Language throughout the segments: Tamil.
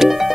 ஏழேழு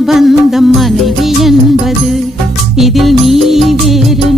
பந்தம் மனைவி என்பது. இதில் நீ வேறு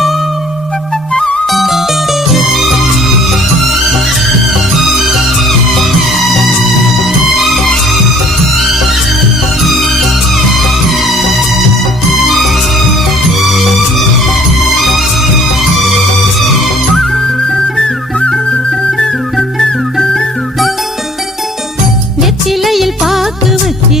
நெத்திலையில் பாக்கு வச்சு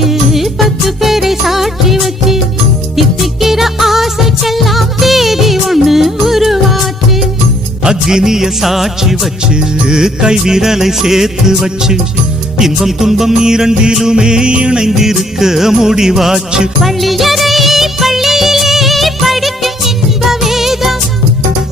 பத்து பேரை சாட்சி வச்சு தித்திக்கிற ஆசைக்கெல்லாம் தேதி ஒண்ணு உருவாச்சு. அக்னிய சாட்சி வச்சு கைவிரலை சேர்த்து வச்சு இன்பம் துன்பம் இரண்டிலுமே இணைந்திருக்க முடிவாச்சு.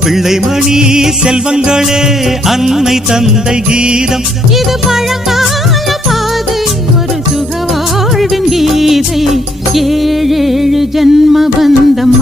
பிள்ளைமணி செல்வங்களே அன்னை தந்தை கீதம். இது பழங்கால ஏழேழு ஜென்ம பந்தம்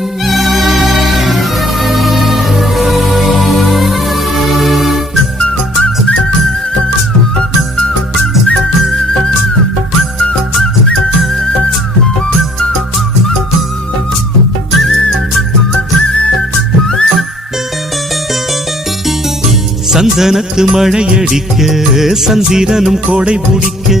சந்தனத்து மழையடிக்க சந்திரனும் கோடை பிடிக்க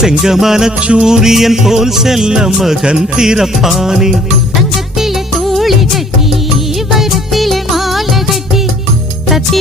செங்கமல சூரியன் போல் செல்ல மகன் பிறப்பானே.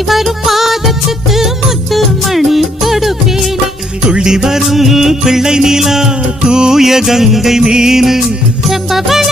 வரும் பாதத்துக்கு முத்து மணி கொடுப்பேனே. துள்ளி வரும் பிள்ளை நிலா தூய கங்கை மீனு. செம்பவள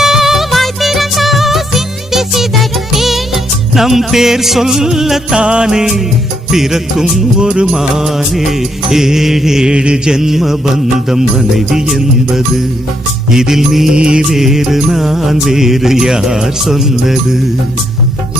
நம் பேர் சொல்லத்தானே பிறக்கும் ஒரு மானே. ஏழேழு ஜென்ம பந்தம் மனைவி என்பது. இதில் நீ வேறு நான் வேறு யார் சொன்னது?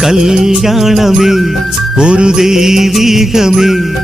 கல்யாணமே ஒரு தெய்வீகமே.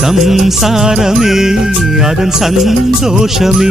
சம்சாரமே அதன் சந்தோஷமே.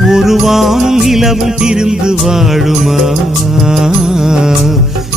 ஒரு வானும் நிலவும் பிரிந்து வாழுமா?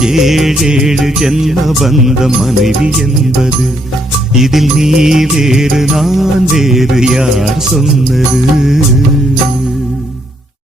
ஏழேழு ஜென்ம வந்த மனைவி என்பது? இதில் நீ வேறு நான் வேறு யார் சொன்னது?